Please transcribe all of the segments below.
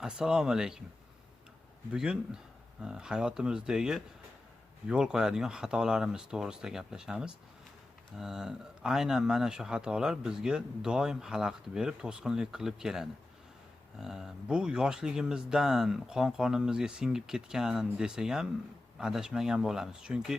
Assalomu alaykum. Bugun e, hayotimizdagi yo'l qo'yadigan xatolarimiz to'g'risida gaplashamiz. E, aynan mana shu xatolar bizga doim xalaqit berib, to'sqinlik qilib keladi. E, bu yoshligimizdan qon-qonimizga singib ketgan desak ham adashmagan bo'lamiz. Chunki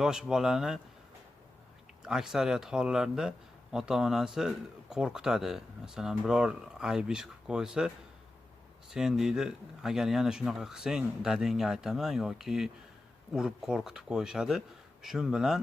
yosh bolani aksariyat hollarda ota-onasi qo'rqitadi. Masalan, biror ayb ish qilib qo'ysa, sen deydi, agar yana shunaqa qilsang, dadangga aytaman yoki urib qo'rqitib qo'yishadi. shu bilan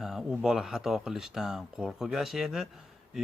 e, u bola xato qilishdan qo'rqib yashaydi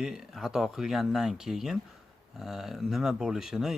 и xato qilgandan keyin e, nima bo'lishini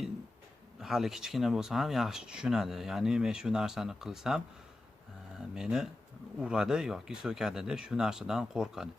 hali kichkina bo'lsa ham yaxshi tushunadi. Ya'ni men shu narsani qilsam, meni uradi yoki so'kadi deb shu narsadan qo'rqadi.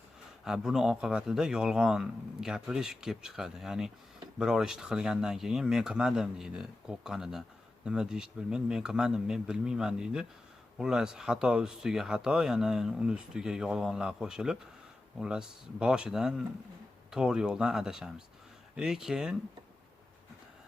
Ha, buni oqibatida yolg'on gapirish kelib chiqadi. Ya'ni biror ishni qilgandan keyin men qilmadim deydi qo'rqqanidan. Nima deyishni bilmaydi, men qilmadim, men bilmayman deydi. Xullas xato ustiga xato, yana uni ustiga yolg'onlar qo'shilib, xullas boshidan to'g'ri yo'ldan adashamiz. lekin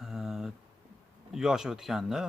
e, yosh o'tganda,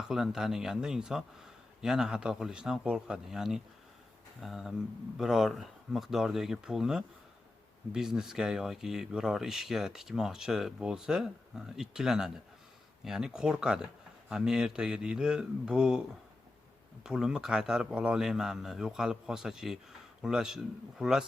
aqlini taniganda inson yana xato qilishdan qo'rqadi. Ya'ni e, biror miqdordagi pulni biznesga yoki biror ishga tikmoqchi bo'lsa, e, ikkilanadi. Ya'ni qo'rqadi. Men ertaga deydi, bu pulimni qaytarib ola olmaymanmi? Yo'qolib qolsa-chi? Xullas, xullas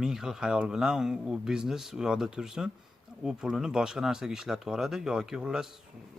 ming xil xayol bilan u biznes u yoqda tursin, u pulini boshqa narsaga ishlatib yuboradi yoki xullas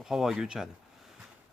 havoga uchadi.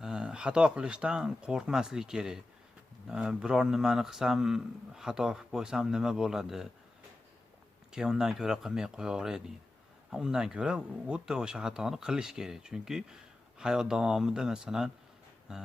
E, xato qilishdan qo'rqmaslik kerak. E, biror nimani qilsam, xato qilib qo'ysam nima bo'ladi? Keyin undan ko'ra qilmay qo'yaveray deydi. Ha, Undan ko'ra xuddi o'sha xatoni qilish kerak. Chunki hayot davomida masalan e,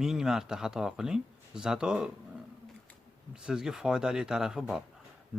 ming marta xato qiling, zato e, sizga foydali tarafi bor.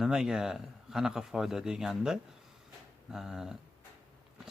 Nimaga, qanaqa foyda deganda, e,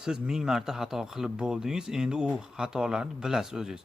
siz ming marta xato qilib bo'ldingiz, endi u xatolarni bilasiz o'zingiz.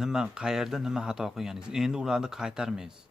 Nima, qayerda nima xato qilganingizni. Endi ularni qaytarmaysiz.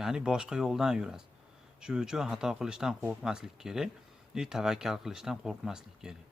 Ya'ni boshqa yo'ldan yurasiz. Shuning uchun xato qilishdan qo'rqmaslik kerak и tavakkal qilishdan qo'rqmaslik kerak.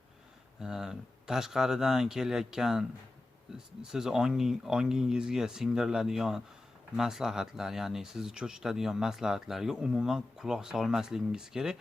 Tashqaridan kelayotgan siz ongingizga singdiriladigan maslahatlar, ya'ni sizni cho'chitadigan maslahatlarga umuman quloq solmasligingiz kerak.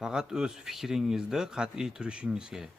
Faqat o'z fikringizda qat'iy turishingiz kerak.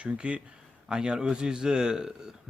Chunki agar o'zingizni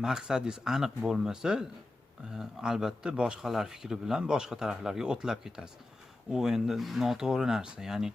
maqsadingiz aniq bo'lmasa, e, albatta boshqalar fikri bilan boshqa taraflarga o'tlab ketasiz. U endi noto'g'ri narsa. Ya'ni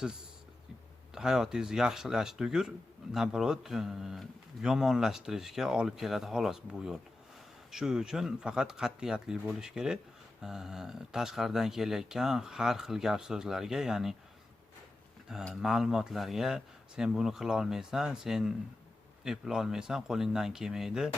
siz hayotingizni yaxshilash tugur, naborot e, yomonlashtirishga olib keladi xolos bu yo'l. shu uchun faqat qat'iyatli bo'lish kerak. E, tashqaridan kelayotgan har xil gap so'zlarga, ya'ni e, ma'lumotlarga sen buni qila olmaysan, sen eplay olmaysan, qo'lingdan kelmaydi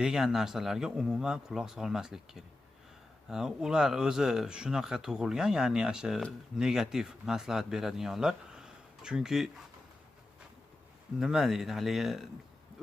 degan narsalarga umuman quloq solmaslik kerak. Ular o'zi shunaqa tug'ilgan, ya'ni o'sha negativ maslahat beradiganlar. Chunki nima deydi, haligi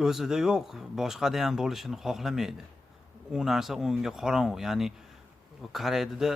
o'zida yo'q, boshqada ham bo'lishini xohlamaydi. U narsa unga qorong'u, ya'ni qaraydida,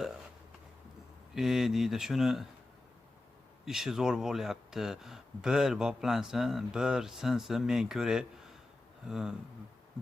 "E deydi, shuni ishi zo'r bo'lyapti. Bir boplansin, bir sinsin, men ko'ray. E,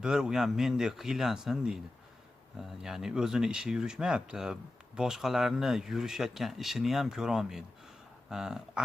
Bir u ham mendek qiylansin" deydi. Ya'ni o'zini ishi yurishmayapti. Boshqalarni yurishayotgan ishini ham ko'ra olmaydi.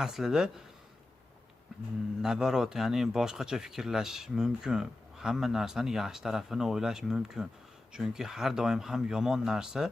Aslida mm, naborot, ya'ni boshqacha fikrlash mumkin. Hamma narsani yaxshi tarafini o'ylash mumkin. Chunki har doim ham yomon narsa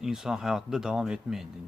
inson hayotida davom etmaydi.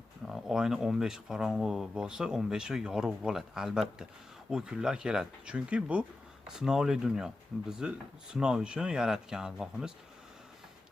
Oyni 15 qorong'u bo'lsa, 15 beshi yorug' bo'ladi, albatta. U kunlar keladi. Chunki bu sinovli dunyo. Bizni sinov uchun yaratgan Allohimiz.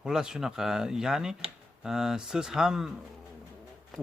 Xullas shunaqa. Ya'ni e, siz ham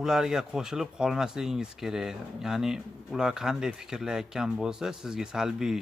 ularga qo'shilib qolmasligingiz kerak. Ya'ni ular qanday fikrlayotgan bo'lsa, sizga salbiy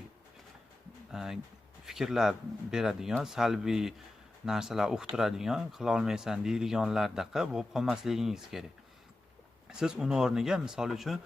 e, fikrlar beradigan, salbiy narsalar uqtiradigan, qilolmaysan deydiganlardaqa bo'lib qolmasligingiz kerak. Siz uni o'rniga misol uchun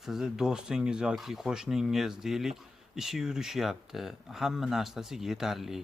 sizni do'stingiz yoki qo'shningiz deylik, ishi yurishyapti. Hamma narsasi yetarli.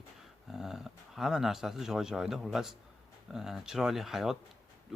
Hamma narsasi joy-joyida, xullas e, chiroyli hayot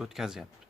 o'tkazyapti.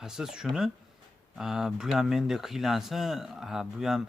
Ha siz shuni e, bu ham mendek qiylansin, ha bu ham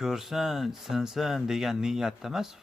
ko'rsin sinsin degan niyatda emas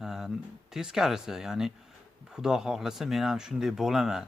e, teskarisi ya'ni xudo xohlasa men ham shunday bo'laman.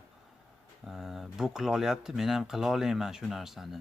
Bu qilolyapti men ham qila olaman shu narsani.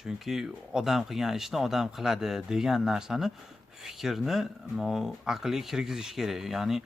Chunki odam qilgan ishni odam qiladi degan narsani fikrni aqlga kirgizish kerak. Ya'ni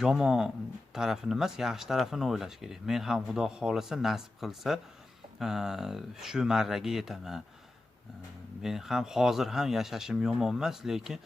yomon tarafini emas yaxshi tarafini o'ylash kerak. Men ham xudo xohlasa nasib qilsa e, shu marraga yetaman. E, men ham hozir ham yashashim yomon emas lekin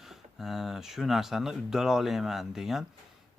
e, shu narsani uddala olaman degan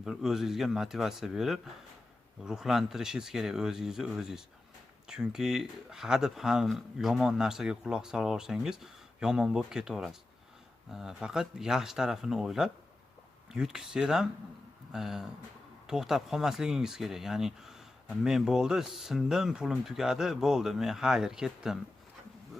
bir o'zingizga motivatsiya berib ruhlantirishingiz kerak o'zingizni o'zingiz. Chunki hadeb ham yomon narsaga quloq solaversangiz yomon bo'lib ketaverasiz. Faqat yaxshi tarafini o'ylab yutqizsangiz ham E, to'xtab qolmasligingiz kerak. Ya'ni men bo'ldi sindim pulim tugadi bo'ldi. Men xayr ketdim.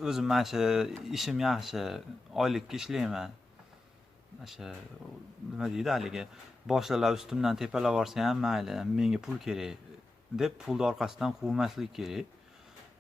O'zim mana shu ishim yaxshi oylikka ishlayman. Mana shu nima deydi haligi boshliqlar ustimdan tepalab yuborsa ham mayli menga pul kerak deb pulni orqasidan quvmaslik kerak.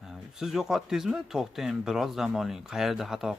E, siz yo'qotdingizmi? To'xtang biroz dam oling. Qayerda xato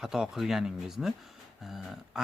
xato qilganingizni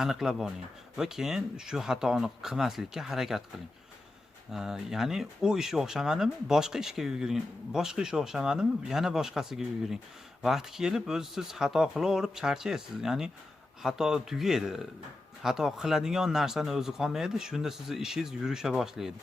aniqlab oling va keyin shu xatoni qilmaslikka harakat qiling. Ya'ni u ish o'xshamadimi boshqa ishga yuguring boshqa ish o'xshamadimi yana boshqasiga yuguring. Vaqti kelib o'zi siz xato qilaverib charchaysiz ya'ni xato tugaydi xato qiladigan narsani o'zi qolmaydi shunda sizni ishingiz yurisha boshlaydi.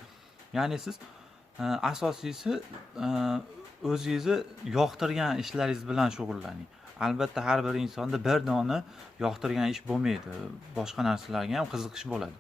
Ya'ni siz e, asosiysi e, o'zingizni yoqtirgan ishlaringiz bilan shug'ullaning. Albatta har bir insonda bir dona yoqtirgan ish bo'lmaydi. Boshqa narsalarga ham qiziqish bo'ladi.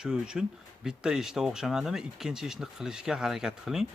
Shuning uchun bitta ishda o'xshamadimi ikkinchi ishni qilishga harakat qiling.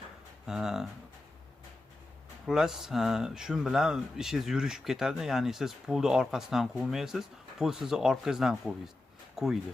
Xullas e, shu bilan ishingiz yurishib ketadi. Ya'ni siz pulni orqasidan quvmaysiz pul sizni orqangizdan quviydi quviydi.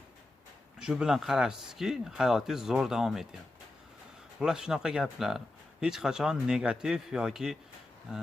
Shu bilan qarashsizki hayotingiz zo'r davom etyapti. Xullas shunaqa gaplar hech qachon negativ yoki e,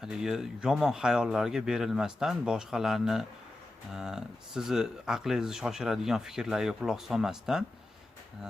haligi yomon xayollarga berilmasdan boshqalarni e, sizni aqlingizni shoshiradigan fikrlarga quloq solmasdan e,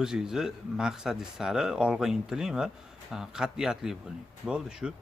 o'zingizni maqsadingiz sari olg'a intiling va e, qat'iyatli bo'ling. Bo'ldi shu.